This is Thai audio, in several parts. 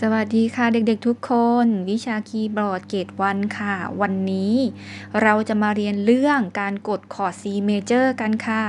สวัสดีค่ะเด็กๆทุกคน วิชาคีย์บอร์ดเกรดวันค่ะ วันนี้เราจะมาเรียนเรื่องการกดคอร์ด C major กันค่ะ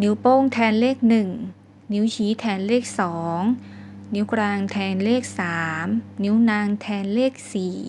นิ้วโป้งแทนเลข 1 นิ้วชี้แทนเลข 2 นิ้วกลางแทนเลข 3 นิ้วนางแทนเลข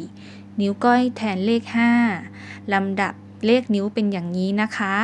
4 นิ้วก้อยแทนเลข 5 ลำดับเลขนิ้วเป็นอย่างนี้นะคะ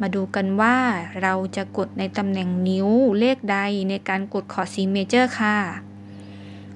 มาดูกันว่าเราจะกดในตำแหน่งนิ้วเลขใดในการกดคอร์ด C major ค่ะ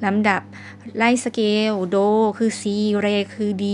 ลำดับไล่สเกล โดคือ C เร คือ D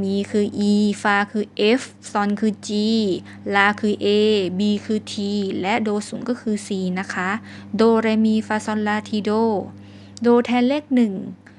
มีคือ E ฟาคือ F ซอนคือ G ลาคือ A B คือ T และโดสูงก็คือ C นะคะ โด เร มี ฟา ซอน ลา ที โด โดแทนเลข1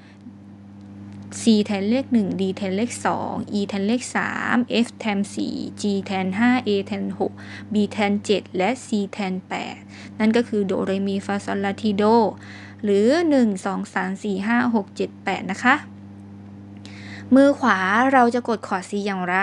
C แทนเลข 1 D แทนเลข 2 E แทนเลข 3 F แทน4 G แทน5 A แทน6 B แทน7 และ C แทน8 นั่นก็คือโดเรมีฟาซอนลาทีโด หรือ 1 2 3 4 5 6 7 8 นะคะ มือขวาเราจะกดคอร์ด C อย่างไร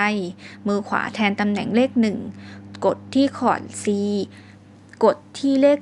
มือขวาแทนตำแหน่งเลข 1 กดที่คอร์ด C กดที่เลข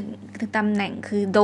1 ตำแหน่งคือโด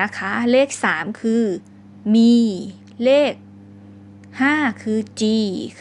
นะคะ เลข 3 คือ มีเลข 5 คือ G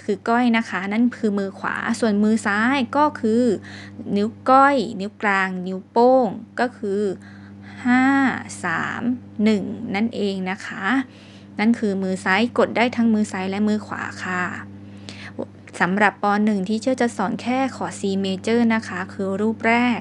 คือก้อยนะคะ นั่นคือมือขวา ส่วนมือซ้ายก็คือ นิ้วก้อย นิ้วกลาง นิ้วโป้ง ก็คือ 5 3 1 นั่นเองนะคะ นั่นคือมือซ้ายกดได้ทั้งมือซ้ายและมือขวาค่ะสำหรับป .1 ที่เชื่อจะสอนแค่คอร์ด C major นะคะ คือรูปแรก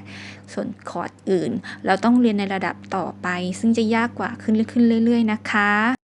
ส่วนคอร์ดอื่น เราต้องเรียนในระดับต่อไป ซึ่งจะยากกว่าขึ้นขึ้นเรื่อย ๆ นะคะค่ะ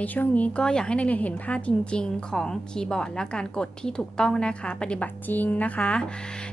ในช่วงนี้ก็อยากให้นักเรียนเห็นภาพจริง ๆ ของคีย์บอร์ดและการกดที่ถูกต้องนะคะ ปฏิบัติจริงนะคะ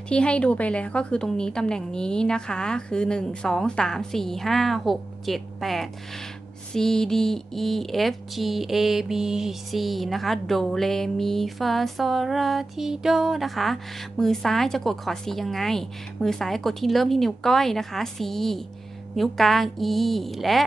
ที่ให้ดูไปแล้วก็คือตรงนี้ตำแหน่งนี้นะคะ คือ 1 2 3 4 5 6 7 8 C D E F G A B C นะคะ โดเรมีฟาโซลาทีโดนะคะ มือซ้ายจะกดคอร์ด C ยังไง มือซ้ายกดที่เริ่มที่นิ้วก้อยนะคะ C นิ้วกลาง E และ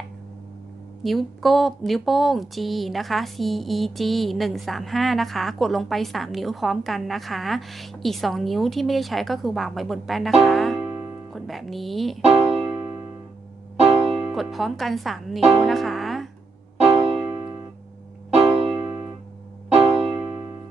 นิ้วโป้งนิ้วโป้ง G นะคะ C E G 1 3 5 นะคะ กดลงไป 3 นิ้วพร้อมกันนะคะ อีก 2 นิ้วที่ไม่ได้ใช้ก็คือวางไว้บนแป้นนะคะ กดแบบนี้ กดพร้อมกัน 3 นิ้วนะคะ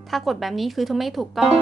ถ้ากดแบบนี้คือไม่ถูกต้อง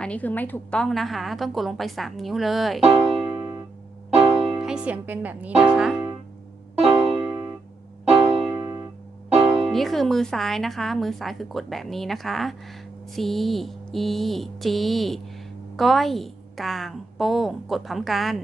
อันนี้คือไม่ถูกต้องนะคะ ต้องกดลงไป 3 นิ้วเลย ให้เสียงเป็นแบบนี้นะคะ นี่คือมือซ้ายนะคะ มือซ้ายคือกดแบบนี้นะคะ C E G ก้อย กลาง โป้ง กดพร้อมกัน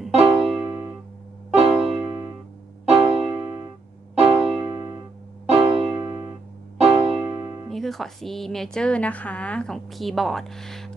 นี่คือคอร์ด C major นะคะของคีย์บอร์ด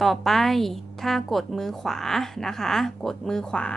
ต่อไปถ้ากดมือขวานะคะ กดมือขวา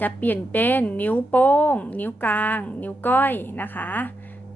จะเปลี่ยนเป็นนิ้วโป้ง นิ้วกลาง นิ้วก้อยนะคะ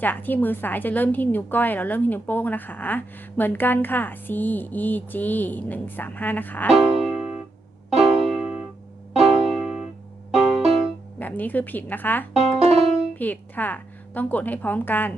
จากที่มือซ้ายจะเริ่มที่นิ้วก้อยเราเริ่มที่นิ้วโป้งนะคะ เหมือนกันค่ะ C E G 1 3 5 นะคะ แบบนี้คือผิดนะคะ ผิดค่ะ ต้องกดให้พร้อมกัน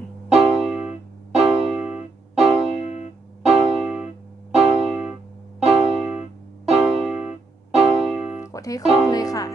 กดให้คล่องเลยค่ะ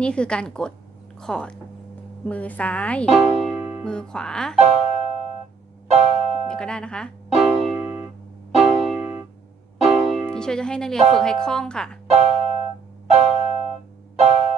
นี่คือการกดคอร์ด มือซ้าย มือขวาเดี๋ยวก็ได้นะคะที่ช่วยจะให้นักเรียนฝึกให้คล่องค่ะ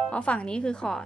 เพราะฝั่งนี้คือคอร์ด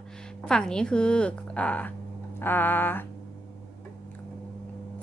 ฝั่งนี้คืออ่าอ่า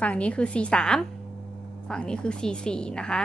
ฝั่งนี้คือ C3 ฝั่งนี้คือ C4 นะคะ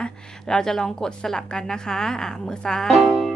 เราจะลองกดสลับกันนะคะ อ่ามือซ้าย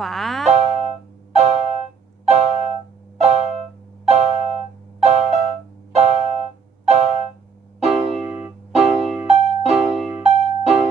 วา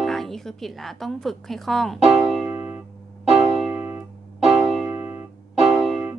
อ่าอย่างนี้คือผิดแล้วต้องฝึกให้คล่อง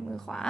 มือขวา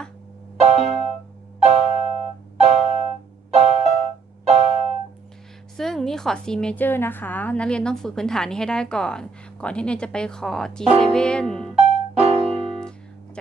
ซึ่งนี่คอ C major นะคะ นักเรียนต้องฝึกพื้นฐานนี้ให้ได้ก่อน ก่อนที่เรียนจะไปคอ G7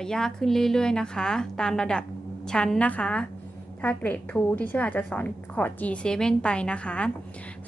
จะยากขึ้นเรื่อยๆนะคะ ตามระดับชั้นนะคะ ถ้าเกรด 2 ที่เชื่ออาจจะสอนคอร์ด G7 ไปนะคะ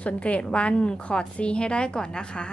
ส่วนเกรด 1 คอร์ด C ให้ได้ก่อนนะคะ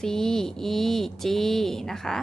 C E G นะคะ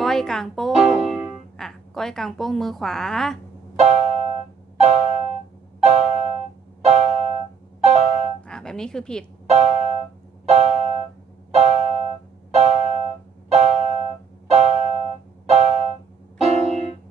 ก้อยกลางโป้ง อะ ก้อยกลางโป้งมือขวา อะ แบบนี้คือผิด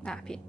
อะผิด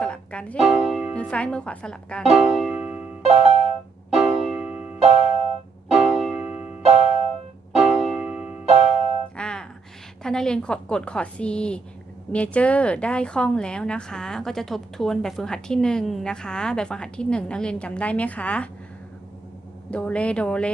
สลับกันสิมือซ้ายมือขวาสลับกัน อ่า ถ้านักเรียนกดคอร์ด C เมเจอร์ได้คล่องแล้วนะคะ ก็จะทบทวนแบบฝึกหัดที่หนึ่งนะคะ แบบฝึกหัดที่หนึ่งนักเรียนจำได้ไหมคะ โดเลโดเล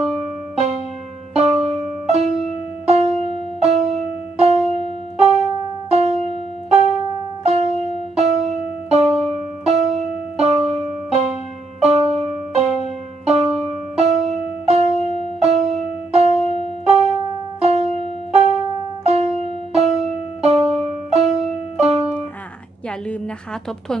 นะคะ ทบทวน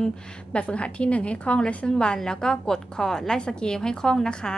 แบบฝึกหัดที่ 1 ให้คล่อง lesson 1 แล้วก็กดคอร์ดไล่สเกลให้คล่องนะคะ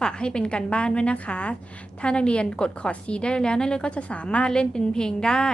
ฝากให้เป็นการบ้านด้วยนะคะ ถ้านักเรียนกดคอร์ด C ได้แล้วนักเรียนก็จะสามารถเล่นเป็นเพลงได้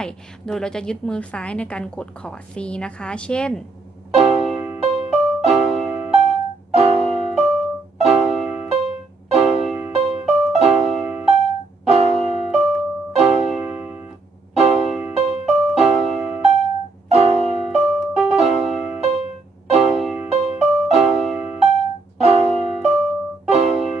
โดยเราจะยึดมือซ้ายในการกดคอร์ด C นะคะ เช่นนักเรียน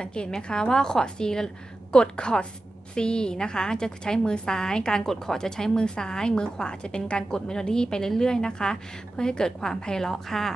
สังเกตไหมคะว่าคอร์ด C กดคอร์ด C นะคะจะใช้มือซ้าย การกดคอร์ดจะใช้มือซ้าย มือขวาจะเป็นการกดเมโลดี้ไปเรื่อยๆนะคะ เพื่อให้เกิดความไพเราะค่ะ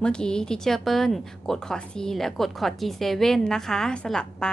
เมื่อกี้ทิเชอร์เปิลกดคอร์ด C และกดคอร์ด G7 นะคะ สลับไป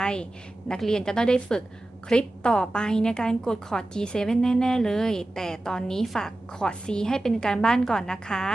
นักเรียนจะต้องได้ฝึก คลิปต่อไปในการกดคอร์ด G7 แน่ ๆ เลย แต่ตอนนี้ฝากคอร์ด C ให้เป็นการบ้านก่อนนะคะ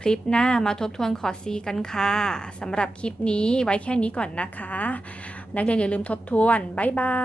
คลิปหน้ามาทบทวนคอร์ด C กันค่ะสำหรับคลิปนี้ไว้แค่นี้ก่อนนะคะ นักเรียนอย่าลืมทบทวน บ๊ายบา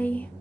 ย